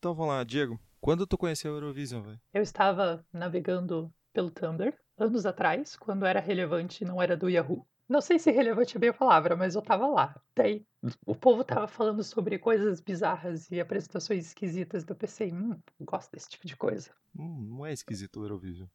Então vamos lá, Diego. Quando tu conheceu a Eurovision, velho? Eu estava navegando pelo Tumblr anos atrás, quando era relevante e não era do Yahoo. Não sei se relevante é bem a palavra, mas eu tava lá. Daí o povo tava falando sobre coisas bizarras e apresentações esquisitas. Eu pensei, hum, gosto desse tipo de coisa. Hum, não é esquisito o Eurovision.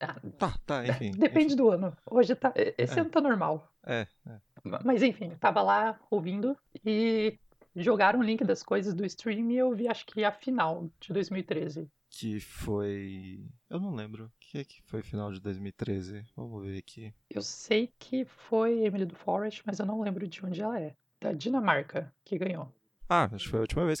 Ah, Tá, tá, enfim. Depende do ano. Hoje tá. Esse É. ano tá normal. É, é. Mas enfim, eu tava lá ouvindo e jogaram o link das coisas do stream e eu vi acho que a final de 2013. Que foi. Eu não lembro. O que é que foi final de 2013? Vamos ver aqui. Eu sei que foi Emily do Forest, mas eu não lembro de onde ela é. Da Dinamarca que ganhou. Ah, acho que foi a última vez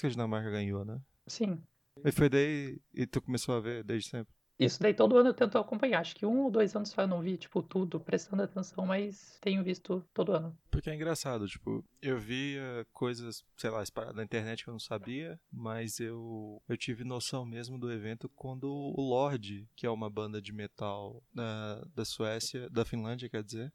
que a Dinamarca ganhou, né? Sim. E foi daí. E tu começou a ver desde sempre. Isso daí todo ano eu tento acompanhar. Acho que um ou dois anos só eu não vi, tipo, tudo, prestando atenção, mas tenho visto todo ano. Porque é engraçado, tipo, eu via coisas, sei lá, espalhadas na internet que eu não sabia, mas eu, eu tive noção mesmo do evento quando o Lorde, que é uma banda de metal da, da Suécia, da Finlândia, quer dizer,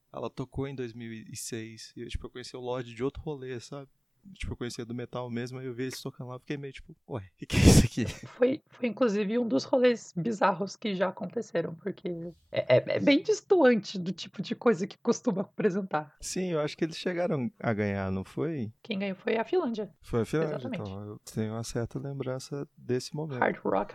ela tocou em 2006 e eu, tipo, eu conheci o Lorde de outro rolê, sabe? Tipo, eu conhecia do metal mesmo, aí eu vi eles tocando lá, fiquei meio tipo, ué, o que, que é isso aqui? Foi, foi inclusive um dos rolês bizarros que já aconteceram, porque é, é- é bem distoante do tipo de coisa que costuma apresentar. Sim, eu acho que eles chegaram a ganhar, não foi? Quem ganhou foi a Finlândia. Foi a Finlândia, Exatamente. então eu tenho uma certa lembrança desse momento. Hard Rock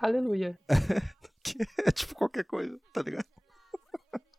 Hallelujah. que é tipo qualquer coisa, tá ligado?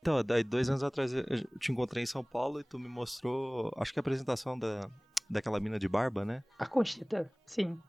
Então, daí dois anos atrás eu eu te encontrei em São Paulo e tu me mostrou, acho que a apresentação da, daquela mina de barba, né? A Conchita, sim.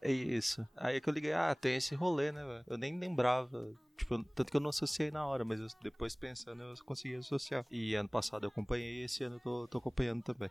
É isso. Aí é que eu liguei, ah, tem esse rolê, né, velho? Eu nem lembrava. Tipo, tanto que eu não associei na hora, mas eu- depois pensando eu consegui associar. E ano passado eu acompanhei e esse ano eu tô, tô acompanhando também.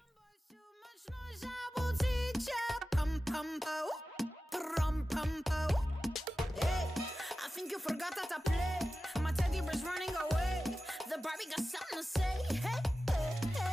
Barbie got something to say. Hey, hey, hey,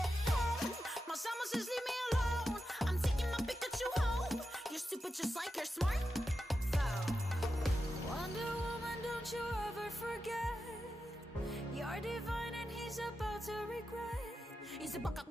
hey. My summer says leave me alone. Stupid just like you're smart. Wonder Woman, don't you ever forget. You're divine and he's about to regret. He's a buck up.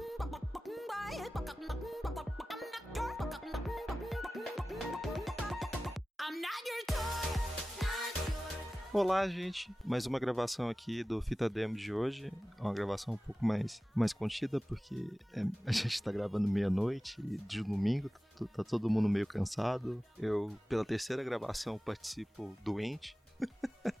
Olá, gente. Mais uma gravação aqui do Fita Demo de hoje. É uma gravação um pouco mais, mais contida, porque é, a gente tá gravando meia-noite e de domingo, tá, tá todo mundo meio cansado. Eu, pela terceira gravação, participo doente.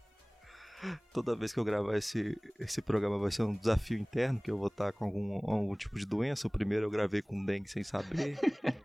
Toda vez que eu gravar esse, esse programa vai ser um desafio interno, que eu vou estar com algum, algum tipo de doença. O primeiro eu gravei com dengue sem saber.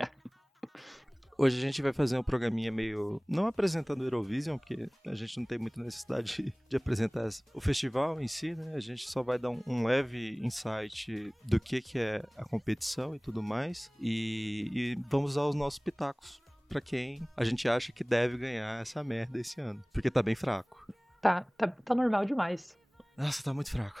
Hoje a gente vai fazer um programinha meio. Não apresentando o Eurovision, porque a gente não tem muita necessidade de, de apresentar o festival em si, né? A gente só vai dar um, um leve insight do que, que é a competição e tudo mais. E, e vamos usar os nossos pitacos pra quem a gente acha que deve ganhar essa merda esse ano. Porque tá bem fraco. Tá, tá, tá normal demais. Nossa, tá muito fraco.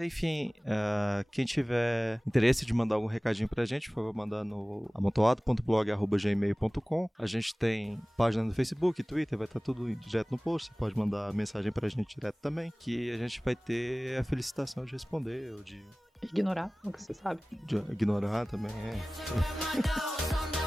Enfim, ah, quem tiver interesse de mandar algum recadinho pra gente, por favor, mandar no amontoado.blog.gmail.com. A gente tem página no Facebook, Twitter, vai estar tudo direto no post. Você pode mandar mensagem pra gente direto também, que a gente vai ter a felicitação de responder ou de, Ignorar, nunca se sabe. de ignorar também. É.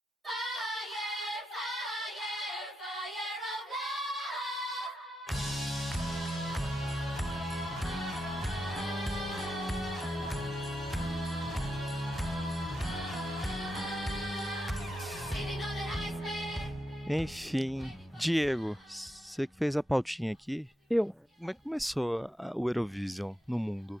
Enfim, Diego, você que fez a pautinha aqui, Eu, como é que começou a- o Eurovision no mundo?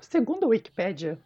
segundo a Wikipédia,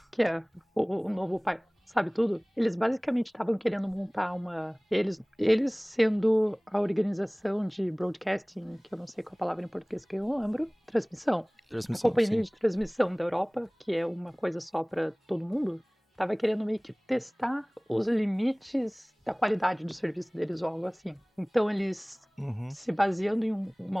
que é o, o novo pai sabe tudo, eles basicamente estavam querendo montar uma. Eles, eles sendo a organização de broadcasting, que eu não sei qual a palavra em português que eu não lembro, transmissão. A Transmissão, companhia sim. de transmissão da Europa, que é uma coisa só para todo mundo, estava querendo meio que testar os limites da qualidade do serviço deles ou algo assim. Então eles Uhum. se baseando em um- uma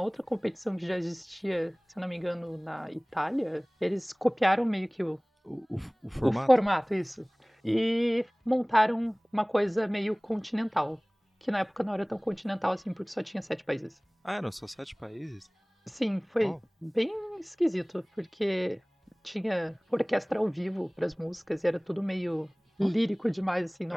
outra competição que já existia, se eu não me engano, na Itália, eles copiaram meio que o, O, o- o formato? formato, isso. E montaram uma coisa meio continental. Que na época não era tão continental assim, porque só tinha sete países. Ah, eram só sete países? Sim, foi Oh. bem esquisito, porque tinha orquestra ao vivo pras músicas e era tudo meio lírico demais, assim, não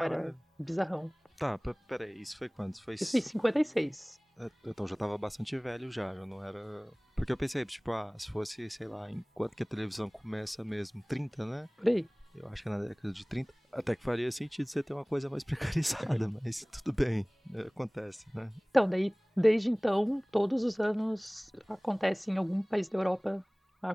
era Caralho. bizarrão. Tá, pe- peraí, isso foi quando? Foi Isso em 56. É, Então já tava bastante velho já, já não era. Porque eu pensei, tipo, ah, se fosse, sei lá, enquanto que a televisão começa mesmo, 30, né? Por aí. Eu acho que é na década de 30. Até que faria sentido você ter uma coisa mais precarizada, mas tudo bem, é, acontece, né? Então, daí, desde então, todos os anos acontece em algum país da Europa a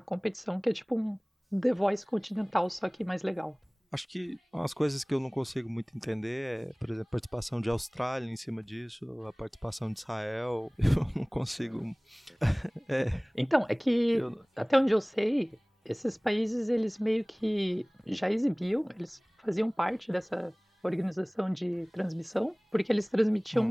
competição, que é tipo um The Voice continental, só que mais legal. Acho que umas coisas que eu não consigo muito entender é, por exemplo, a participação de Austrália em cima disso, a participação de Israel. Eu não consigo. é, Então, é que eu, até onde eu sei, esses países eles meio que já exibiam, eles faziam parte dessa organização de transmissão, porque eles transmitiam Hum.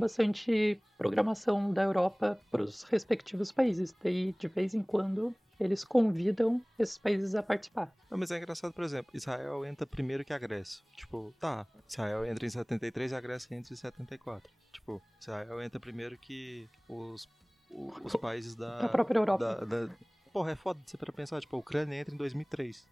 bastante programação da Europa para os respectivos países. Daí, de vez em quando, eles convidam esses países a participar. Não, mas é engraçado, por exemplo, Israel entra primeiro que a Grécia. Tipo, tá, Israel entra em 73 e a Grécia entra em 74. Tipo, Israel entra primeiro que os, os países da. Da própria Europa. Da, da... Porra, é foda você para pensar. Tipo, a Ucrânia entra em 2003.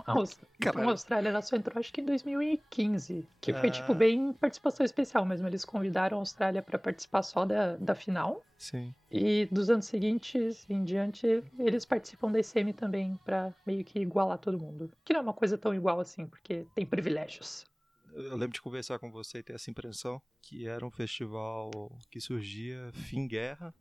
Então, a então, Austrália ela só entrou acho que em 2015, que foi tipo Ah. bem participação especial mesmo. Eles convidaram a Austrália para participar só da, da final. Sim. E dos anos seguintes em diante, eles participam da ICM também pra meio que igualar todo mundo. Que não é uma coisa tão igual assim, porque tem privilégios. Eu lembro de conversar com você e ter essa impressão que era um festival que surgia fim guerra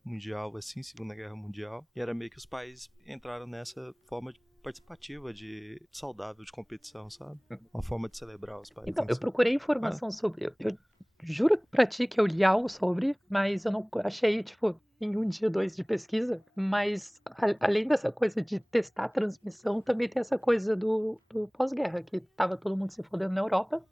mundial, assim, Segunda Guerra Mundial. E era meio que os países entraram nessa forma de participativa, de saudável de competição, sabe? Uma forma de celebrar os países. Então, eu procurei informação sobre. Eu, eu juro pra ti que eu li algo sobre, mas eu não achei, tipo, em um dia, dois de pesquisa. Mas a- além dessa coisa de testar a transmissão, também tem essa coisa do, do pós-guerra, que tava todo mundo se fodendo na Europa,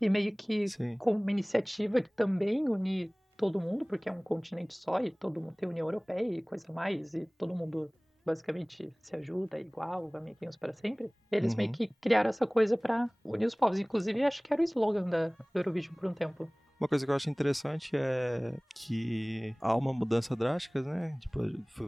e meio que Sim. com uma iniciativa de também unir todo mundo, porque é um continente só e todo mundo tem União Europeia e coisa mais, e todo mundo basicamente se ajuda é igual, amiguinhos para sempre. Eles meio Uhum. que criaram essa coisa pra unir os povos. Inclusive, acho que era o slogan da do Eurovision por um tempo. Uma coisa que eu acho interessante é que há uma mudança drástica, né? Tipo,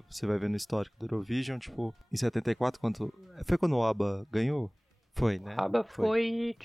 você vai ver no histórico do Eurovision, tipo, em 74, quando. Foi quando o ABBA ganhou? Foi, né? A ABBA foi.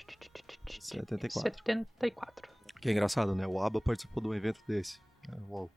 74. 74. Que é engraçado, né? O ABBA participou de um evento desse. Uau.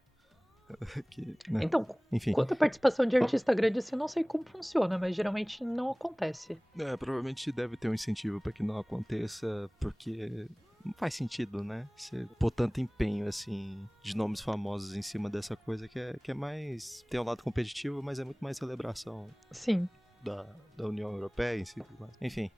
Que, né? Então, Enfim, quanto a participação de artista grande, assim, não sei como funciona, mas geralmente não acontece. é, provavelmente deve ter um incentivo para que não aconteça, porque não faz sentido, né? Você pôr tanto empenho, assim, de nomes famosos em cima dessa coisa que é, que é mais. tem um lado competitivo, mas é muito mais celebração Sim. da, da União Europeia em si. Enfim,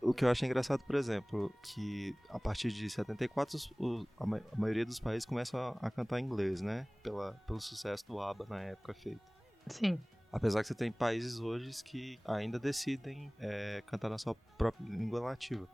o que eu acho engraçado, por exemplo, que a partir de 74 os- a, ma- a maioria dos países começam a, a cantar em inglês, né? Pela, pelo sucesso do ABBA na época feito. Sim. Apesar que você tem países hoje que ainda decidem é, cantar na sua própria língua nativa.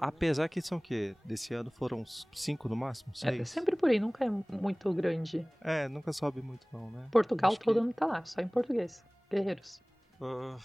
Apesar que são o quê? Desse ano foram uns cinco no máximo? É, Seis? sempre por aí, nunca é muito grande. É, nunca sobe muito não, né? Portugal Acho que- todo ano tá lá, só em português. Guerreiros. Ah,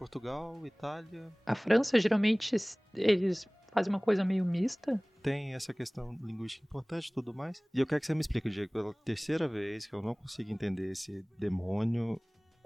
Portugal, Itália, A França, geralmente, eles fazem uma coisa meio mista. tem essa questão linguística importante e tudo mais. E eu quero que você me explique, Diego, pela terceira vez que eu não consigo entender esse demônio.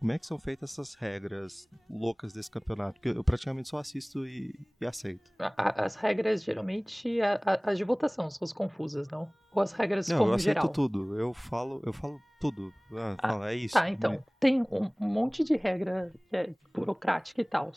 Como é que são feitas essas regras loucas desse campeonato? Porque eu praticamente só assisto e, e aceito. As regras, geralmente, as de votação são as confusas, não? Ou as regras Não, eu como aceito geral. tudo. Eu falo, eu falo tudo. Ah, Ah, fala, é isso. Tá, então, né? tem um, um monte de regra que é burocrática e tal.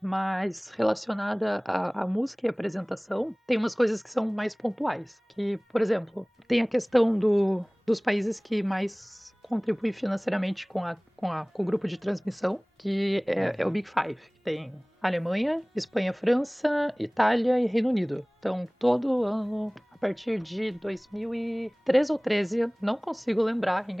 Mas relacionada à, à música e apresentação, tem umas coisas que são mais pontuais. Que, por exemplo, tem a questão do, dos países que mais contribuem financeiramente com, a, com, a, com o grupo de transmissão, que é, é o Big Five. que Tem Alemanha, Espanha, França, Itália e Reino Unido. Então, todo ano, a partir de 2013 ou 13, não consigo lembrar, em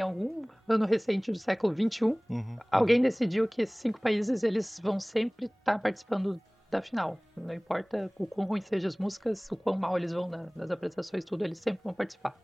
algum ano recente do século 21, Uhum. alguém decidiu que esses cinco países eles vão sempre estar participando da final. Não importa o quão ruim sejam as músicas, o quão mal eles vão na- nas apresentações, tudo, eles sempre vão participar.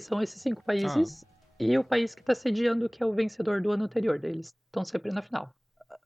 São esses cinco países e o país que está sediando, que é o vencedor do ano anterior. Eles estão sempre na final.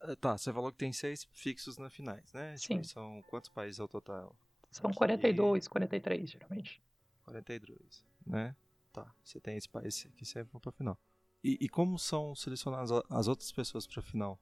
Ah, Tá, você falou que tem seis fixos na finais, né? Tipo, Sim. são quantos países ao total? São Aqui- 42, 43, geralmente. 42, né? Tá, você tem esse país que sempre vão pra final. E, e como são selecionadas as outras pessoas pra final?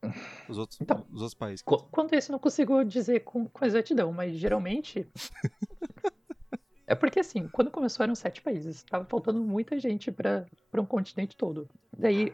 Os outros, Então, os outros países. Qu- Quanto a isso, não consigo dizer com, com exatidão, mas geralmente. é porque, assim, quando começou eram sete países. Tava faltando muita gente para um continente todo. Daí,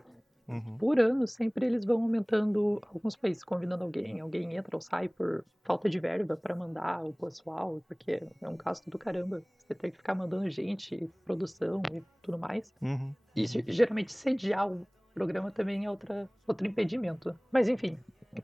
Uhum. por ano, sempre eles vão aumentando alguns países, convidando alguém. Alguém entra ou sai por falta de verba para mandar o pessoal, porque é um gasto do caramba. Você tem que ficar mandando gente, produção e tudo mais. Uhum. E ge- geralmente sediar o programa também é outra, outro impedimento. Mas enfim,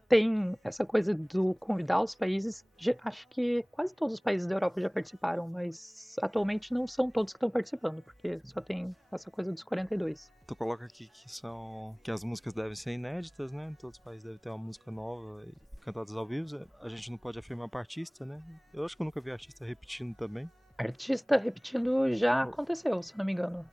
tem essa coisa do convidar os países. Acho que quase todos os países da Europa já participaram, mas atualmente não são todos que estão participando, porque só tem essa coisa dos 42. Tu coloca aqui que são. que as músicas devem ser inéditas, né? Todos os países devem ter uma música nova e cantadas ao vivo. A gente não pode afirmar pra artista, né? Eu acho que eu nunca vi artista repetindo também. Artista repetindo já aconteceu, se não me engano.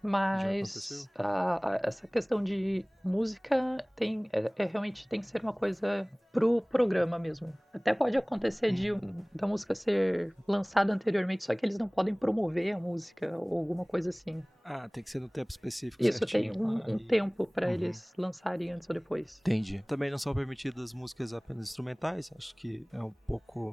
Mas a- a- essa questão de música tem é, é realmente tem que ser uma coisa pro programa mesmo. Até pode acontecer de um- da música ser lançada anteriormente, só que eles não podem promover a música ou alguma coisa assim. Ah, tem que ser no tempo específico. Isso tem certinho. um, um Aí- tempo pra Uhum. eles lançarem antes ou depois. Entendi. Também não são permitidas músicas apenas instrumentais. Acho que é um pouco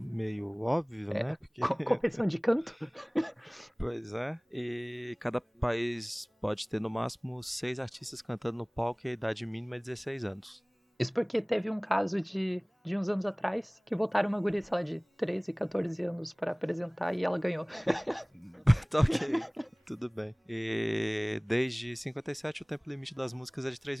meio óbvio, É, né? Porque... Co- Competição de canto? Pois é. E cada país pode ter no máximo seis artistas cantando no palco e a idade mínima é 16 anos. Isso porque teve um caso de, de uns anos atrás que votaram uma guria, sei lá, de 13, 14 anos pra apresentar e ela ganhou. tá ok. Tudo bem. E desde 57 o tempo limite das músicas é de 3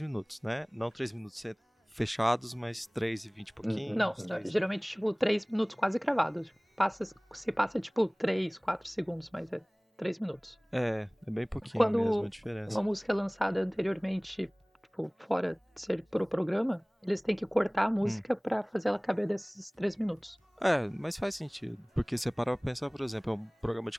minutos, né? Não 3 minutos fechados, mas 3 e 20 e pouquinho. Não, não, geralmente, tipo, 3 minutos quase cravados. Passa, se passa, tipo, 3, 4 segundos, mas é 3 minutos. É, é bem pouquinho Quando mesmo a diferença. Uma música lançada anteriormente, tipo, fora de ser pro programa, eles têm que cortar a Hum. música pra fazer ela caber desses 3 minutos. É, mas faz sentido. Porque você para pra pensar, por exemplo, é um programa de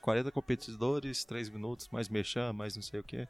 40 competidores, 3 minutos, mais mexam, mais não sei o quê.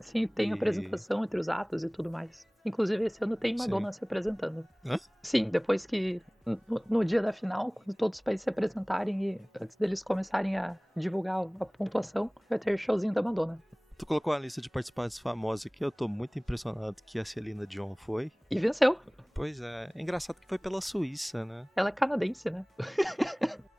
Sim, tem E- apresentação entre os atos e tudo mais. Inclusive, esse ano tem Madonna se apresentando. Hã? Sim, depois que. No, no dia da final, quando todos os países se apresentarem e antes deles começarem a divulgar a pontuação, vai ter showzinho da Madonna. Tu colocou a lista de participantes famosos aqui, eu tô muito impressionado que a Celina Dion foi. E venceu. Pois é, é engraçado que foi pela Suíça, né? Ela é canadense, né?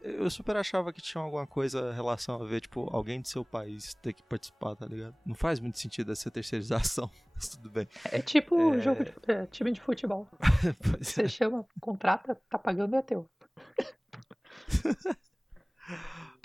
Eu super achava que tinha alguma coisa relação a ver, tipo, alguém de seu país ter que participar, tá ligado? Não faz muito sentido essa terceirização, mas tudo bem. É tipo É. jogo de, é, time de futebol. Você chama, contrata, tá pagando, é teu.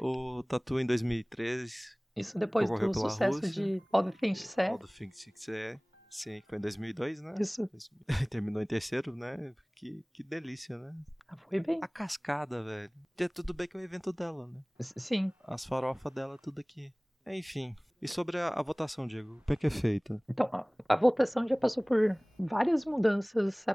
O Tatu em 2013, Isso depois Concorreu do sucesso Rússia. de All the Things She All Said. the Things You Say, sim, foi em 2002, né? Isso. Terminou em terceiro, né? Que, que delícia, né? Ah, Foi bem. A cascada, velho. É tudo bem que é o evento dela, né? Sim. As farofas dela, tudo aqui. Enfim. E sobre a, a votação, Diego? Como é que é feita? Então, a, a votação já passou por várias mudanças a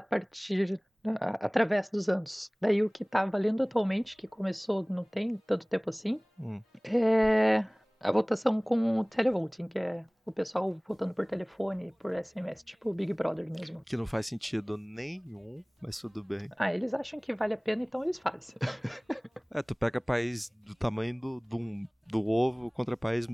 partir, né, a- através dos anos. Daí o que tá valendo atualmente, que começou não tem tanto tempo assim, Hum. é a votação com o televoting, que é o pessoal votando por telefone, por SMS, tipo o Big Brother mesmo. Que não faz sentido nenhum, mas tudo bem. Ah, eles acham que vale a pena, então eles fazem. É, tu pega país do tamanho do, do, do ovo contra país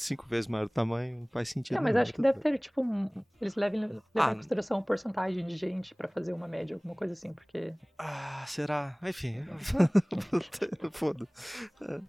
cinco vezes maior do tamanho, não faz sentido. É, mas acho que tudo deve bem. ter, tipo, um, eles levam, levam Ah, em consideração a porcentagem de gente pra fazer uma média, alguma coisa assim, porque... Ah, será? Enfim. Foda.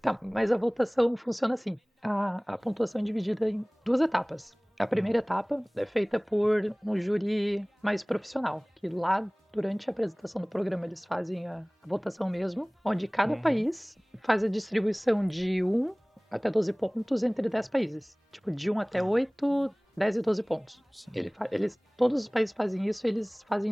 Tá, mas a votação funciona assim. A, a pontuação é dividida em duas etapas. A primeira etapa é feita por um júri mais profissional, que lá durante a apresentação do programa eles fazem a, a votação mesmo, onde cada Uhum. país faz a distribuição de 1 até 12 pontos entre 10 países. Tipo, de 1 até 8, 10 e 12 pontos. Ele eles, todos os países fazem isso, eles fazem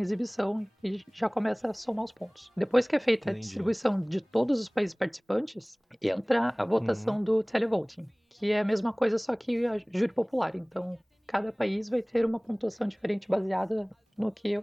exibição e já começa a somar os pontos. Depois que é feita a Entendi. distribuição de todos os países participantes, entra a votação do televoting, que é a mesma coisa, só que a júri popular. Então, cada país vai ter uma pontuação diferente baseada no que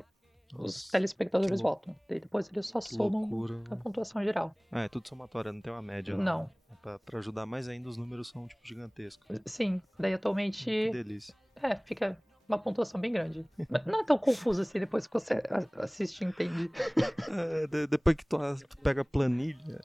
os telespectadores votam. Daí depois eles só somam loucura. a pontuação geral. Ah, é tudo somatório, não tem uma média. lá. Não. Pra, pra ajudar mais ainda, os números são, tipo, gigantescos. Sim, daí Que atualmente delícia. É, fica uma pontuação bem grande. Mas Não é tão confuso assim depois que você a- assiste e entende. É, de- depois que tu, tu pega a planilha,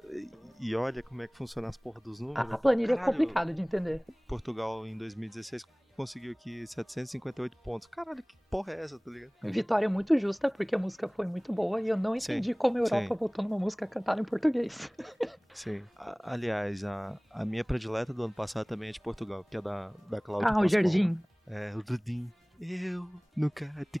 e olha como é que funciona as porra dos A, números. a planilha é Caralho, complicada de entender. Portugal em 2016 conseguiu aqui 758 pontos. Caralho, que porra é essa, tá ligado? Vitória muito justa, porque a música foi muito boa e eu não Sim, entendi como a Europa sim. voltou numa música cantada em português. Sim. A- aliás, a, a minha predileta do ano passado também é de Portugal, que é da, da Cláudia Ah, o. Jardim. É, o Dudim. Eu nunca te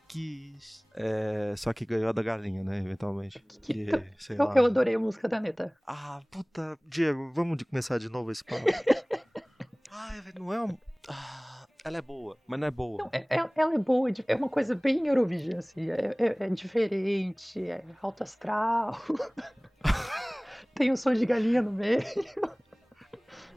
quis. É, só que ganhou a da galinha, né, eventualmente. Que- Que, sei Eu, eu adorei a música da Anitta. Ah, puta. Diego, vamos de começar de novo esse papo? Ai, não é um... Ah, ela é boa, mas não é boa. Não, é- é- ela é boa, de- é uma coisa bem Eurovision, assim. É, é- é diferente, é alto astral. Tem o som de galinha no meio.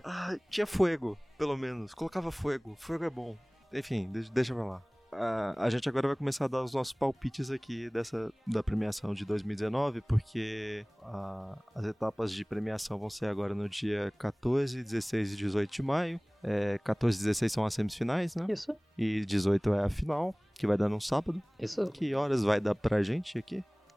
Ah, tinha fogo, pelo menos. Colocava fogo. Fogo é bom. Enfim, deixa pra lá. A gente agora vai começar a dar os nossos palpites aqui dessa da premiação de 2019, porque ah, as etapas de premiação vão ser agora no dia 14, 16 e 18 de maio. É, 14 e 16 são as semifinais, né? Isso, E 18 é a final, que vai dar num sábado. isso. Que horas vai dar pra gente aqui?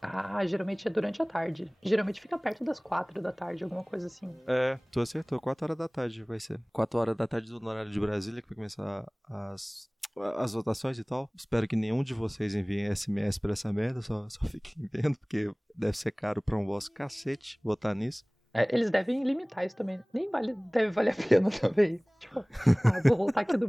Ah, geralmente é durante a tarde. Geralmente fica perto das quatro da tarde, alguma coisa assim. É, tu acertou. 4 horas da tarde vai ser. 4 horas da tarde do horário de Brasília, que vai começar as, as votações e tal. Espero que nenhum de vocês enviem SMS pra essa merda, só, só fiquem vendo, porque deve ser caro pra um vosso cacete votar nisso. É, eles devem limitar isso também. Nem vale, deve valer a pena também. Tipo, ah, vou voltar aqui do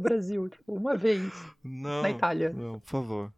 Brasil, tipo, uma vez. Não. Na Itália. Não, por favor.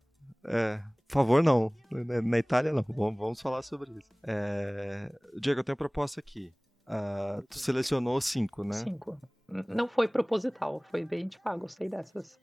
É, por favor, não. Na, Itália, não. Vamos, vamos falar sobre isso. É, Diego, eu tenho uma proposta aqui. Ah, tu selecionou cinco, né? Cinco. Não foi proposital, foi bem, tipo, ah, gostei dessas.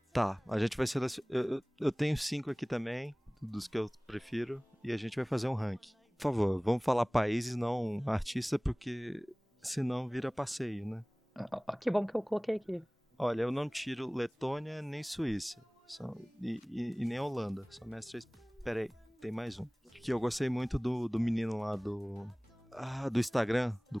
Tá, a gente vai selecionar. Eu, eu- tenho cinco aqui também, dos que eu prefiro, e a gente vai fazer um ranking. Por favor, vamos falar países, não artista, porque senão vira passeio, né? Ah, Que bom que eu coloquei aqui. Olha, eu não tiro Letônia nem Suíça. São, e, e- e nem Holanda. São minhas três. Pera aí, tem mais um. Que eu gostei muito do, do menino lá do. Ah, do Instagram, do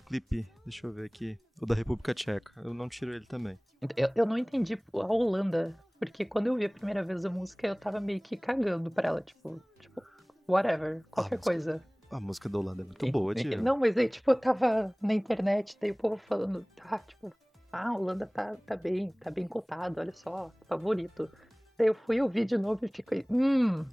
clipe. Deixa eu ver aqui. O da República Tcheca. Eu não tiro ele também. Eu, eu não entendi a Holanda, porque quando eu vi a primeira vez a música, eu tava meio que cagando pra ela, tipo, tipo, whatever, qualquer música coisa. A música da Holanda é muito E- boa, Diego. Não, mas aí, tipo, eu tava na internet, daí o povo falando, ah, tipo, ah, a Holanda tá, tá bem, tá bem cotado, olha só, favorito. Daí eu fui ouvir de novo e fiquei, hum,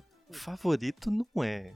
Favorito não é.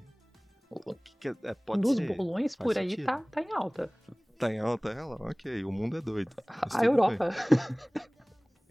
O que que é? é, pode dos ser. bolões por aí sentido. tá, tá em alta. Tá em alta ela? Ok, o mundo é doido. A Europa.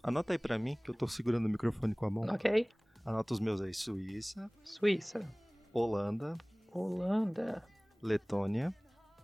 Anota aí pra mim, que eu tô segurando o microfone com a mão. ok? Anota os meus aí. Suíça, Suíça, Holanda, Holanda, Letônia.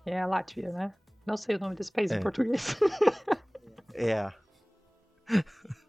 é a Látvia, né? Não sei o nome desse país É. em português. É a.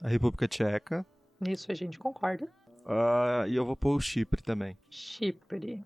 a República Tcheca. Nisso a gente concorda. Ah, e eu vou pôr o Chipre também. Chipre.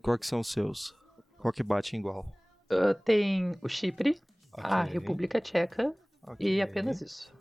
Qual que são os seus? Qual que bate igual? Ah, tem o Chipre, a Ok, República Tcheca ok. e apenas isso.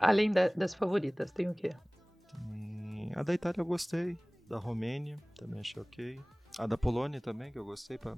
Além da- das favoritas, tem o quê? Tem- A da Itália eu gostei. Da Romênia também achei ok. A da Polônia também, que eu gostei, pra...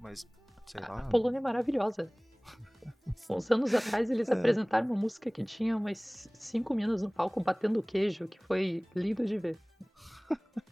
mas sei A- lá. A Polônia é maravilhosa. Uns anos atrás eles É. apresentaram uma música que tinha umas cinco minas no palco batendo queijo, que foi lindo de ver.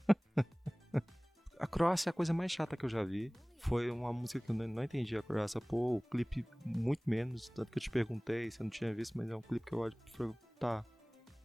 Croácia é a coisa mais chata que eu já vi. Foi uma música que eu não, entendi a Croácia. Pô, o clipe muito menos. Tanto que eu te perguntei se eu não tinha visto, mas é um clipe que eu olho e tá.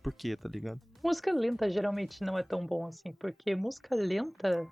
Por quê, tá ligado? Música lenta geralmente não é tão bom assim, porque música lenta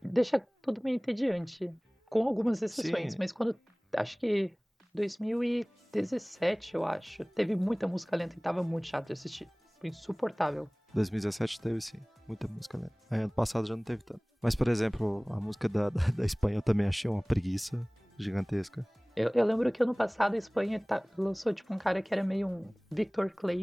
deixa tudo meio entediante. Com algumas exceções, Sim. mas quando. Acho que 2017, eu acho. Teve muita música lenta e tava muito chato de assistir. Foi insuportável. 2017 teve sim, muita música lenta. Aí ano passado já não teve tanto. Mas, por exemplo, a música da, da, da Espanha eu também achei uma preguiça gigantesca. Eu, eu lembro que ano passado a Espanha tá- lançou tipo um cara que era meio um Victor Clay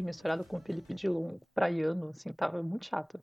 misturado com Felipe Dilon, praiano, assim, tava muito chato.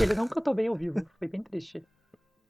Ele não cantou bem ao vivo, foi bem triste.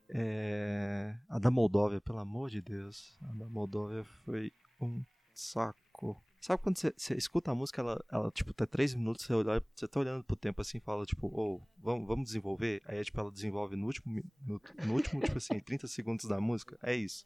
É... A da Moldóvia, pelo amor de Deus. A da Moldóvia foi um saco. Sabe quando você, escuta a música, ela, ela, tipo, tá três minutos, você, olha, você tá olhando pro tempo assim e fala, tipo, ô, vamos, vamos desenvolver? Aí, tipo, ela desenvolve no último, no, no último, tipo assim, 30 segundos da música. É isso.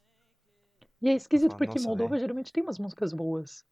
E é esquisito Ah, porque Moldova velho. geralmente tem umas músicas boas.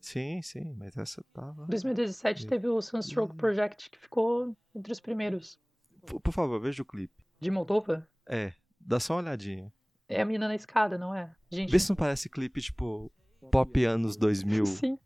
Sim, sim, mas essa tava... 2017 Meu. teve o Sunstroke Project que ficou entre os primeiros. Por, por favor, veja o clipe. De Moldova? É, dá só uma olhadinha. É a mina na escada, não é? Gente, Vê se não parece clipe, tipo, pop anos 2000. sim.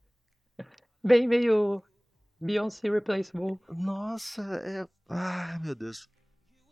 Bem meio Beyoncé Replaceable. Nossa, é. Ai, meu Deus.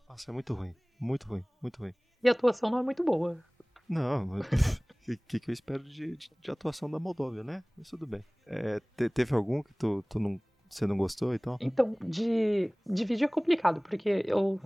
Nossa, é muito ruim. Muito ruim, muito ruim. E a atuação não é muito boa. Não, o que, que eu espero de, de, de atuação da Moldóvia, né? Mas tudo bem. É, te- teve algum que tu, tu não, você não gostou e tal? Então, de, de vídeo é complicado, porque eu,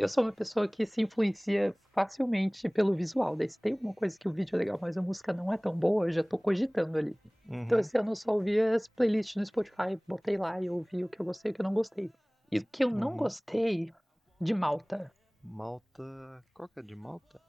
eu sou uma pessoa que se influencia facilmente pelo visual. Daí se tem uma coisa que o vídeo é legal, mas a música não é tão boa, eu já tô cogitando ali. Uhum. Então esse ano eu só ouvi as playlists no Spotify, botei lá e ouvi o que eu gostei e o que eu não gostei. E o que eu não Uhum. gostei de Malta, Malta. Qual que é de Malta?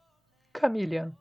Chameleon.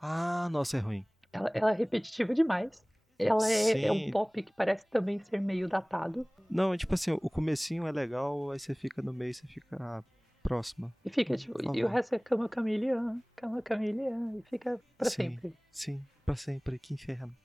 Ah, nossa, é ruim. Ela, ela é repetitiva demais. Ela é, é um pop que parece também ser meio datado. Não, é tipo assim, o comecinho é legal, aí você fica no meio, você fica. Ah, próxima. E fica tipo, Por e o resto é Cama Chameleon, Cama Chameleon, e fica pra Sim. sempre. Sim, pra sempre, que inferno.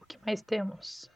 O que mais temos?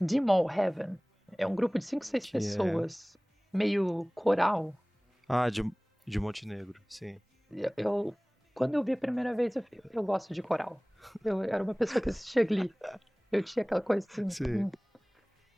Demol Heaven. É um grupo de 5, 6 Que é- pessoas, meio coral. Ah, de, de Montenegro, sim. Eu, eu- quando eu vi a primeira vez, eu, eu gosto de coral. Eu era uma pessoa que assistia Glee. Eu tinha aquela coisa assim. Sim. hum.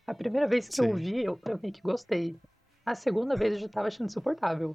A primeira vez que Sim. eu vi, eu, eu meio que gostei. A segunda vez eu já tava achando insuportável.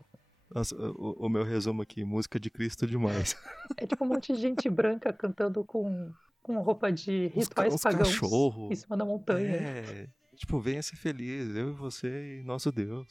Nossa, o, o meu resumo aqui, música de Cristo demais. É tipo um monte de gente branca cantando com, com roupa de rituais uns pagãos cachorro. em cima da montanha. É, tipo, venha ser feliz, eu e você e nosso Deus.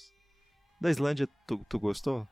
Da Islândia, tu, tu gostou?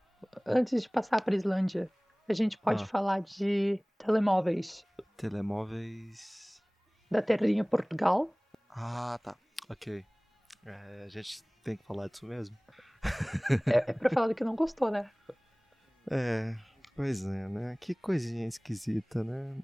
Antes de passar pra Islândia, a gente pode Ah. falar de telemóveis Telemóveis. da terrinha Portugal. Ah, tá. Ok. É, a gente tem que falar disso mesmo? É, é pra falar do que não gostou, né? É, pois é, né? Que coisinha esquisita, né?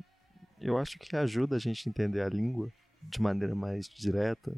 Eu acho que ajuda a gente a entender a língua de maneira mais direta.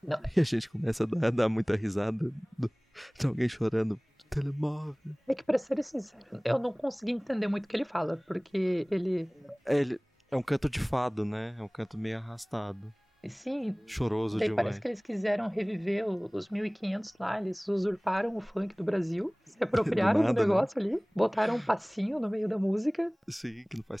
Não. E a gente começa a dar, dar muita risada do- de alguém chorando. Telemóvel. É que, pra ser sincero, eu não consegui entender muito o que ele fala, porque ele. É, ele, é um canto de fado, né? É um canto meio arrastado. Sim, Choroso daí demais. parece que eles quiseram reviver os 1500 lá, eles usurparam o funk do Brasil, se apropriaram do, nada, né? negócio ali, botaram um passinho no meio da música. Sim, que não faz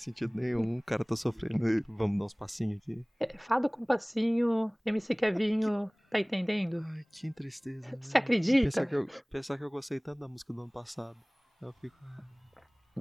sentido nenhum. O cara tá sofrendo. Vamos dar uns passinhos aqui. É, fado com passinho, MC Kevinho, tá entendendo? Ai, que tristeza. né? Você acredita? Pensar que, eu, pensar que eu gostei tanto da música do ano passado. Eu fico.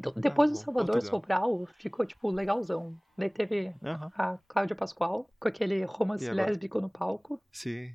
Ah, Então, Depois do bom, Salvador Portugal. Sobral, ficou, tipo, legalzão. Daí teve a Cláudia Pascoal, com aquele romance lésbico no palco. Sim.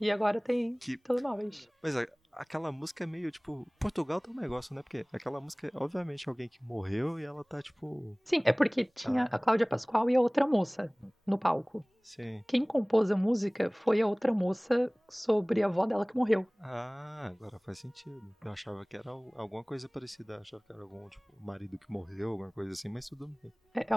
E agora tem Que telemóveis. Mas aquela música é meio, tipo, Portugal tem um negócio, né? Porque aquela música é, obviamente, alguém que morreu e ela tá, tipo. Sim, é porque tinha Ah. a Cláudia Pascoal e a outra moça no palco. Sim. Quem compôs a música foi a outra moça sobre a avó dela que morreu. Ah, agora faz sentido. Eu achava que era al- alguma coisa parecida. Achava que era algum, tipo, marido que morreu, alguma coisa assim, mas tudo bem. É é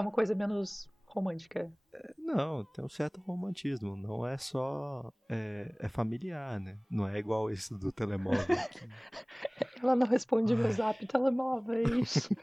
uma coisa menos romântica. Não, tem um certo romantismo. Não é só. É, é familiar, né? Não é igual esse do telemóvel. que- Ela não responde meu zap telemóveis.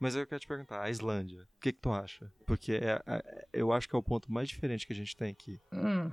Mas eu quero te perguntar, a Islândia, o que, que tu acha? Porque é, é- eu acho que é o ponto mais diferente que a gente tem aqui. Hum,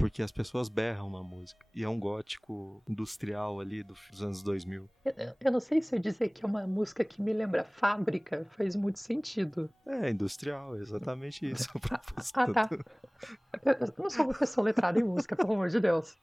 Porque as pessoas berram na música. E é um gótico industrial ali do- dos anos 2000. eu, eu não sei se eu dizer que é uma música que me lembra fábrica, faz muito sentido. É, industrial, exatamente isso. a proposta Ah, tá. Eu, eu não sou uma pessoa letrada em música, pelo amor de Deus.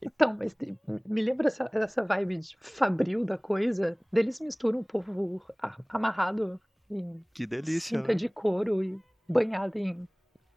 Então, mas me lembra essa, essa vibe de fabril da coisa. Deles misturam um povo amarrado em Que delícia, cinta né? de couro e banhado em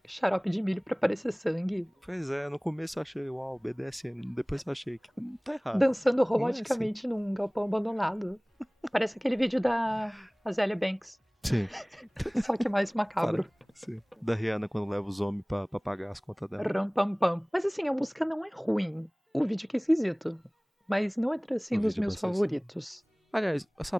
xarope de milho pra parecer sangue. Pois é, no começo eu achei, uau, BDSM. Depois eu achei que não tá errado. dançando é assim. roboticamente num galpão abandonado. Parece aquele vídeo da Azalea Banks, Sim, só que mais macabro. sim. Da Rihanna quando leva os homens pra, pra pagar as contas dela. Ram, pam, pam. Mas assim, a música não é ruim. O vídeo que é esquisito. Mas não entra assim nos vídeo é meus favoritos. Aliás, essa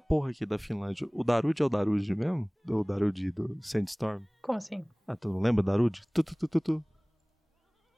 porra aqui da Finlândia, o Darude é o Darude mesmo? O Darude do Sandstorm? Como assim? Ah, tu não lembra Darude? Tu, tu, tu, tu, tu.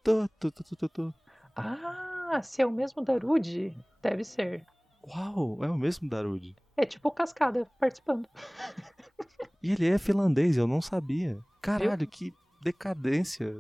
Tu, tu, tu, tu, tu. Ah, se é o mesmo Darude, deve ser. Uau, é o mesmo Darude. É tipo o Cascada participando. E ele é finlandês, eu não sabia. Caralho, que decadência.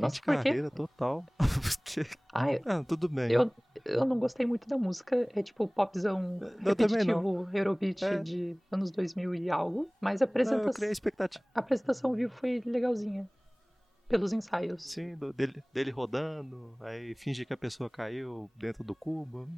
Nossa, de por quê? carreira total. Porque- Ai, ah, tudo bem. eu, eu não gostei muito da música. É tipo popzão Eu não. repetitivo, Eurobeat É. de anos 2000 e algo. Mas a Não, eu apresentação, expectativa. a apresentação ao vivo foi legalzinha. Pelos ensaios. Sim, do- dele, dele rodando, aí finge que a pessoa caiu dentro do cubo.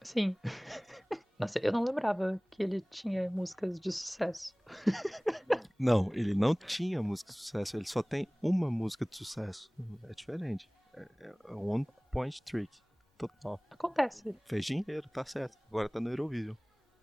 Sim. Nossa, eu não lembrava que ele tinha músicas de sucesso. Não, ele não tinha música de sucesso, ele só tem uma música de sucesso. É diferente. É, é one point trick. Total. Acontece. Fez dinheiro, tá certo. Agora tá no Eurovision.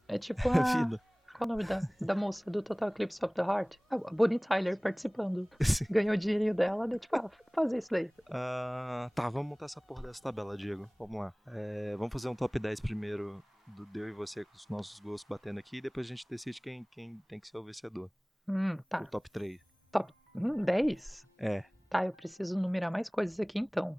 É tipo É a. vida. Qual o nome da, da moça do Total Eclipse of the Heart? A a Bonnie Tyler participando. Sim. Ganhou o dinheirinho dela, daí tipo, ah, fazer isso daí. Ah, tá, vamos montar essa porra dessa tabela, Diego. Vamos lá. É, vamos fazer um top 10 primeiro do eu e você com os nossos gostos batendo aqui e depois a gente decide quem, quem tem que ser o vencedor. Hum, tá. O top 3. Top hum, 10? É. Tá, eu preciso numerar mais coisas aqui então.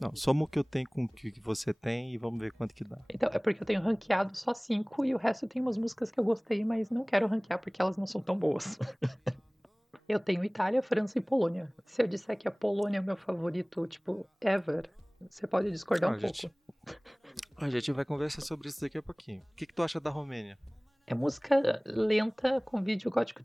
Não, soma o que eu tenho com o que você tem e vamos ver quanto que dá. Então, é porque eu tenho ranqueado só 5 e o resto tem umas músicas que eu gostei, mas não quero ranquear porque elas não são tão boas. eu tenho Itália, França e Polônia. Se eu disser que a Polônia é o meu favorito, tipo, ever, você pode discordar Ah, um gente. pouco. A gente vai conversar sobre isso daqui a pouquinho. O que, que tu acha da Romênia? É música lenta, com vídeo gótico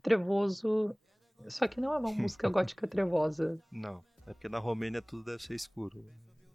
trevoso. Só que não é uma música gótica trevosa. Não, é porque na Romênia tudo deve ser escuro.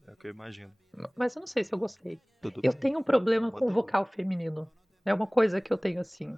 É o que eu imagino. Mas eu não sei se eu gostei. Tudo Eu bem. tenho um problema com Bota- vocal feminino. É uma coisa que eu tenho assim.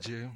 Diego.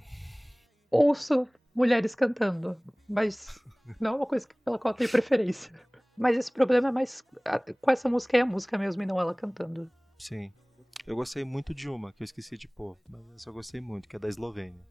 Ouço mulheres cantando, mas não é uma coisa pela qual eu tenho preferência. Mas esse problema é mais com essa música é a música mesmo e não ela cantando. Sim. Eu gostei muito de uma, que eu esqueci de pôr. Mas essa eu gostei muito, que é da Eslovênia.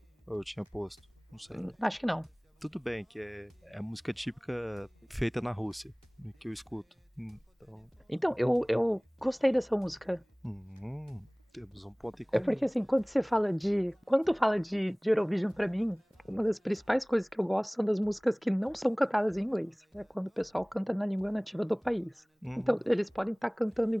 Ou eu tinha posto. Não sei. Acho que não. Tudo bem, que é, é a música típica feita na Rússia, que eu escuto. Então, Então, eu, eu gostei dessa música. hum, temos um ponto em É comum. porque assim, quando você fala de. Quando tu fala de, de Eurovision pra mim, uma das principais coisas que eu gosto são das músicas que não são cantadas em inglês. É quando o pessoal canta na língua nativa do país. Uhum. Então, eles podem estar cantando em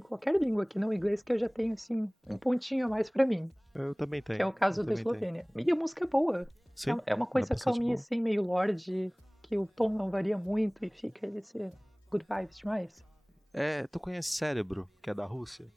qualquer língua que não inglês, que eu já tenho, assim, um pontinho a mais pra mim. Eu também tenho. Que é o caso da também tenho. Eslovênia. E a música é boa. Sim, É- É uma coisa calminha, assim, meio lorde, que o tom não varia muito e fica esse good vibes demais. É, tu conhece Cérebro, que é da Rússia?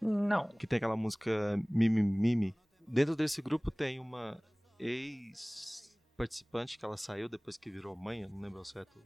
Não. Que tem aquela música Mimi Mimi. Dentro desse grupo tem uma ex-participante que ela saiu depois que virou mãe, eu não lembro ao certo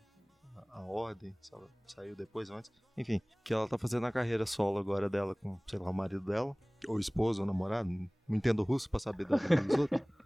a, a ordem, se ela saiu depois ou antes. Enfim, que ela tá fazendo a carreira solo agora dela com, sei lá, o marido dela, ou esposo, ou namorado, não entendo russo pra saber da vida dos outros.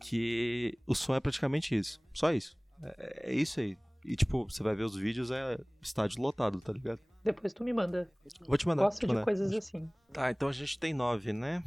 Que o som é praticamente isso, só isso. É, é isso aí. E tipo, você vai ver os vídeos, é estádio lotado, tá ligado? Depois tu me manda. Vou te mandar. Gosto te de mandar. coisas assim. Tá, então a gente tem nove, né?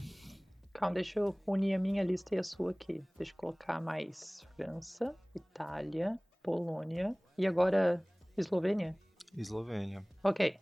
Calma, deixa eu unir a minha lista e a sua aqui. Deixa eu colocar mais França, Itália, Polônia e agora Eslovênia. Eslovênia. Ok.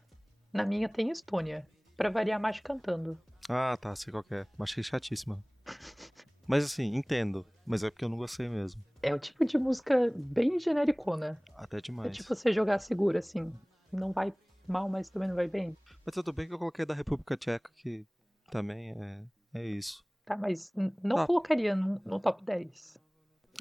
Na minha tem Estônia. Pra variar mais cantando. Ah, tá, sei qual que é. Mas achei chatíssima. Mas assim, entendo. Mas é porque eu não gostei mesmo. É o tipo de música bem genericona. Até É demais. tipo você jogar seguro, assim. Não vai mal, mas também não vai bem. Mas tudo bem que eu coloquei da República Tcheca, que também é, é isso. Tá, mas não Tá. colocaria no, no top 10.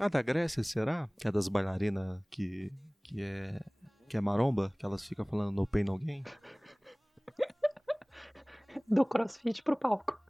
Ah, da Grécia, será? Que é das bailarinas que, que é. Que é maromba? Que elas ficam falando no pain no gain? Do crossfit pro palco.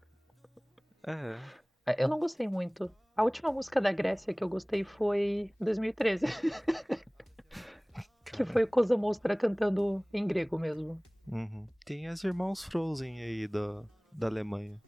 É. É, Eu não gostei muito. A última música da Grécia que eu gostei foi 2013. que foi o Cosa Mostra cantando em grego mesmo. Uhum. Tem as irmãos Frozen aí da, da Alemanha.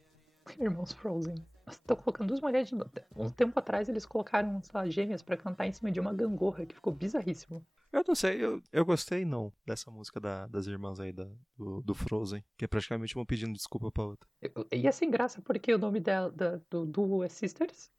Irmãos Frozen. Nossa, tô colocando duas mulheres de... Um tempo atrás eles colocaram, sei lá, gêmeas pra cantar em cima de uma gangorra, que ficou bizarríssimo. Eu não sei, eu, eu gostei não dessa música da- das irmãs aí da, do, do Frozen, que é praticamente uma pedindo desculpa pra outra. E é sem graça porque o nome dela, da- do duo é Sisters.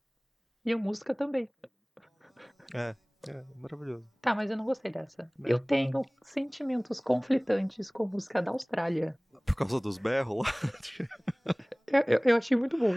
E a música também. É, é maravilhoso. Tá, mas eu não gostei dessa. É. Eu tenho sentimentos conflitantes com a música da Austrália. Por causa dos berros lá? Eu, eu, eu achei muito bom.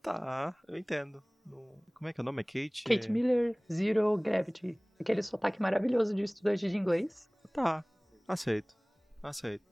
tá, eu entendo. No- Como é que é o nome? É Kate? Kate É- Miller, Zero Gravity. Aquele sotaque maravilhoso de estudante de inglês. Tá, aceito. Aceito.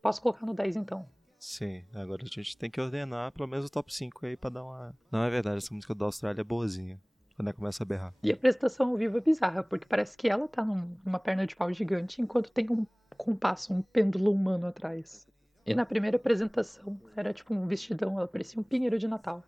Posso colocar no 10 então. Sim, agora a gente tem que ordenar pelo menos o top 5 aí pra dar uma. Não, é verdade, essa música da Austrália é boazinha. Quando ela começa a berrar. E a apresentação ao vivo é bizarra, porque parece que ela tá num- numa perna de pau gigante, enquanto tem um compasso, um pêndulo humano atrás. E na primeira apresentação era tipo um vestidão, ela parecia um pinheiro de Natal.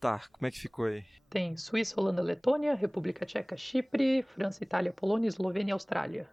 Tá, como é que ficou aí? Tem Suíça, Holanda, Letônia, República Tcheca, Chipre, França, Itália, Polônia, Eslovênia e Austrália.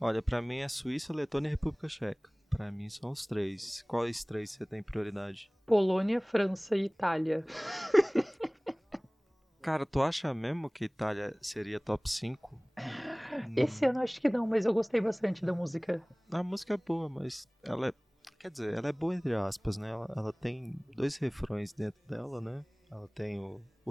Olha, pra mim é Suíça, Letônia e República Tcheca. Pra mim são os três. Quais três você tem prioridade? Polônia, França e Itália. Cara, tu acha mesmo que Itália seria top 5? Esse ano acho que não, mas eu gostei bastante da música. A música é boa, mas ela é. Quer dizer, ela é boa entre aspas, né? Ela, ela tem dois refrões dentro dela, né? Ela tem o, o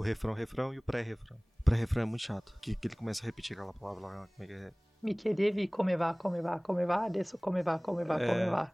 refrão, refrão e o pré-refrão. O pré-refrão é muito chato. Que, que ele começa a repetir aquela palavra lá, como é que é? Mi chiedevi come va, come va, come va, adesso come va, come va, É. come va.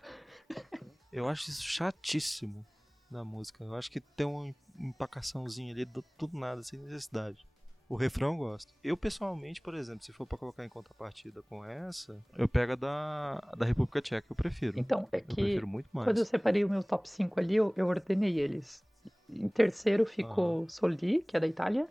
Eu acho isso chatíssimo na música. Eu acho que tem uma empacaçãozinha ali do tudo nada, sem necessidade. O refrão eu gosto. Eu, pessoalmente, por exemplo, se for pra colocar em contrapartida com essa, eu pego a da, da República Tcheca, eu prefiro. Então, é eu que quando eu separei o meu top 5 ali, eu, eu ordenei eles. Em terceiro ficou Soli, que é da Itália.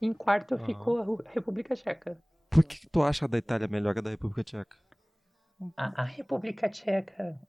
Em quarto ficou a República Tcheca. Por que, que tu acha a da Itália melhor que a da República Tcheca? A, a República Tcheca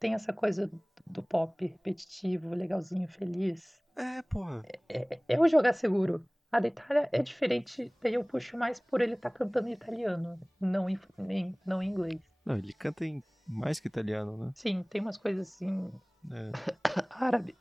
tem essa coisa do, pop repetitivo, legalzinho, feliz. É, porra. É, é o jogar seguro. A da Itália é diferente, daí eu puxo mais por ele estar cantando em italiano, não em, nem, não em inglês. Não, ele canta em mais que italiano, né? Sim, tem umas coisas assim. É. árabe.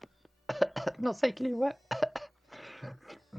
Não sei que língua é.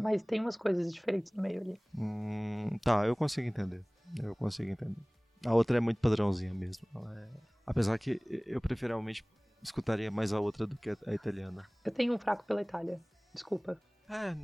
Mas tem umas coisas diferentes no meio ali. Hum, tá, eu consigo entender. Eu consigo entender. A outra é muito padrãozinha mesmo. É- Apesar que eu preferalmente escutaria mais a outra do que a italiana. Eu tenho um fraco pela Itália. Desculpa. É,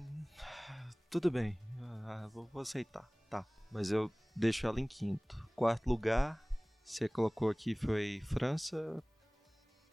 tudo bem. Ah, vou, vou aceitar. Tá. Mas eu deixo ela em quinto. Quarto lugar, você colocou aqui foi França,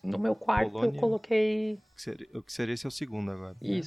No meu quarto eu Polônia. coloquei que seria, o que seria seu segundo agora. né?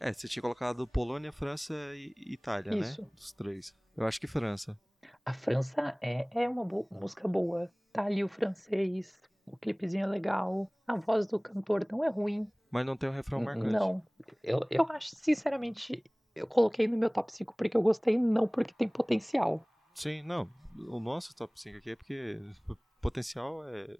É, você tinha colocado Polônia, França e Itália, Isso. né? Os três. Eu acho que França. A França é, é uma música boa. Tá ali o francês, o clipezinho é legal. A voz do cantor não é ruim. Mas não tem um refrão marcante. Não. Eu, eu acho, sinceramente, eu coloquei no meu top 5 porque eu gostei, não porque tem potencial. Sim, não. O nosso top 5 aqui é porque o potencial é,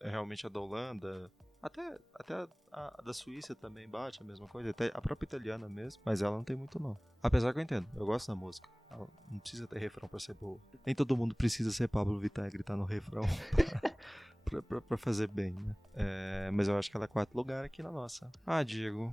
é realmente a da Holanda. Até, até a, a da Suíça também bate a mesma coisa. Até a própria italiana mesmo. Mas ela não tem muito, não. Apesar que eu entendo. Eu gosto da música. Ela não precisa ter refrão pra ser boa. Nem todo mundo precisa ser Pablo Vittar e gritar no refrão pra, pra, pra- pra fazer bem, né? É, mas eu acho que ela é quarto lugar aqui na nossa. Ah, Diego.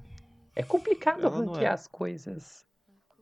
É complicado Ela ranquear é. as coisas.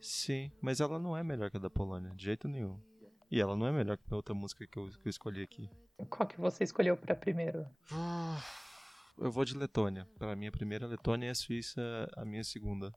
Sim, mas ela não é melhor que a da Polônia. De jeito nenhum. E ela não é melhor que a outra música que eu, que eu escolhi aqui. Qual que você escolheu pra primeiro? Eu vou de Letônia. Pra mim, a primeira é Letônia e a Suíça a minha segunda.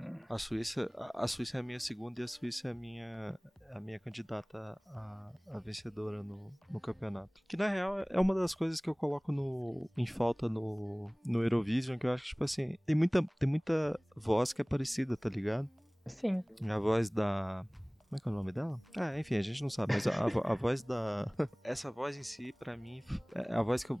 A Suíça, a, a Suíça é a minha segunda e a Suíça é a minha, a minha candidata a, a vencedora no, no campeonato. Que na real é uma das coisas que eu coloco no, em falta no, no Eurovision, que eu acho que, tipo assim, tem muita, tem muita voz que é parecida, tá ligado? Sim. A voz da. Como é que é o nome dela? Ah, enfim, a gente não sabe, mas a, a a voz da. Essa voz em si, pra mim, é a voz que eu,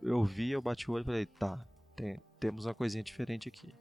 eu vi, eu bati o olho e falei, tá, tem- temos uma coisinha diferente aqui.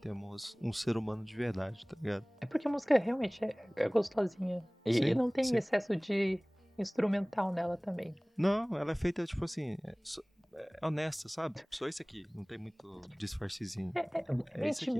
Temos um ser humano de verdade, tá ligado? É porque a música realmente é, é gostosinha. E, Sim, e não tem sim. excesso de instrumental nela também. Não, ela é feita, tipo assim, é, so- é honesta, sabe? Só isso aqui, não tem muito disfarcezinho. É, é, é É isso aqui.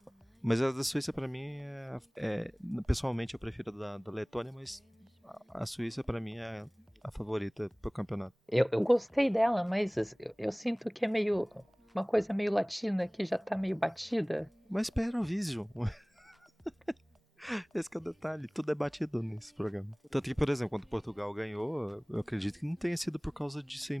Mas a da Suíça, pra mim, é, é- Pessoalmente, eu prefiro a da, da Letônia, mas a, a Suíça, pra mim, é a favorita pro campeonato. Eu, eu gostei dela, mas eu, eu sinto que é meio. Uma coisa meio latina que já tá meio batida. Mas pra Eurovision. Esse que é o detalhe, tudo é batido nesse programa. Tanto que, por exemplo, quando Portugal ganhou, eu acredito que não tenha sido por causa de ser em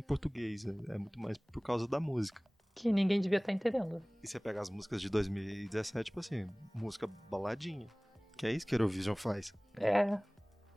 português, é é muito mais por causa da música. Que ninguém devia estar entendendo. E você pega as músicas de 2017, tipo assim, música baladinha. Que é isso que a Eurovision faz. É.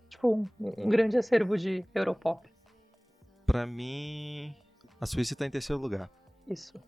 Tipo, um, um grande acervo de Europop. Pra mim, a Suíça tá em terceiro lugar, Isso.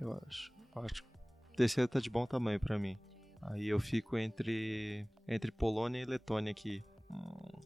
eu acho. Eu acho que terceiro tá de bom tamanho pra mim. Aí eu fico entre entre Polônia e Letônia aqui. Hum.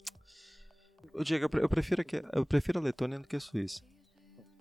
Eu digo, eu pre- eu prefiro que eu prefiro a Letônia do que a Suíça.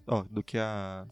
Ó, do que a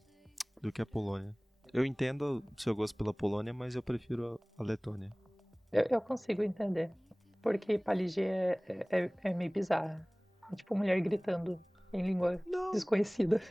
do que a Polônia. Eu entendo o seu gosto pela Polônia, mas eu prefiro a, Letônia. Eu, eu consigo entender. Porque Paligê é, é, é meio bizarra. É tipo mulher gritando. em língua Não. desconhecida.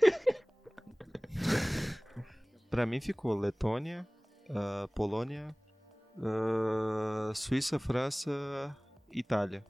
Pra mim ficou Letônia, ah, Polônia, ah, Suíça, França, Itália.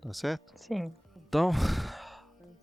Tá certo? Sim. Então,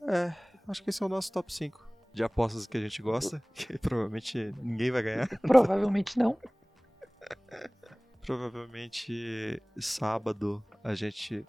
é, acho que esse é o nosso top 5 de apostas que a gente gosta, que provavelmente ninguém vai ganhar. Provavelmente não. Provavelmente sábado a gente,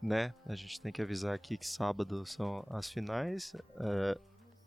né? A gente tem que avisar aqui que sábado são as finais. É,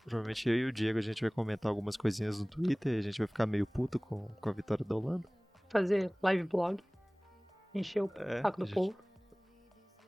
provavelmente eu e o Diego a gente vai comentar algumas coisinhas no Twitter e a gente vai ficar meio puto com, com a vitória da Holanda. Fazer live blog. Encher o É, saco do gente- povo.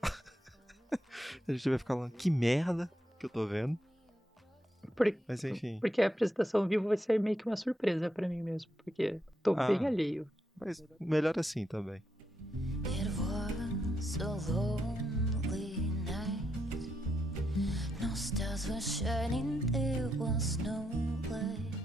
A gente vai ficar falando que merda que eu tô vendo. Por- Mas enfim, Porque a apresentação ao vivo vai ser meio que uma surpresa pra mim mesmo. Porque tô Ah. bem alheio. mas melhor assim também. It was a lonely night. No stars were shining, there was no light.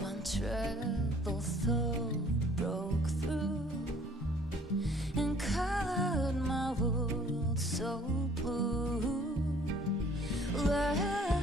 One troubled thought broke through and colored my world so blue. Love,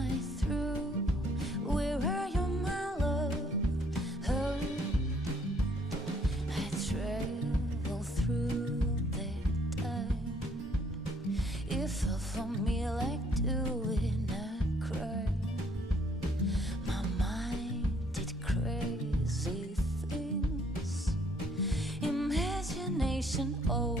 ocean. Oh.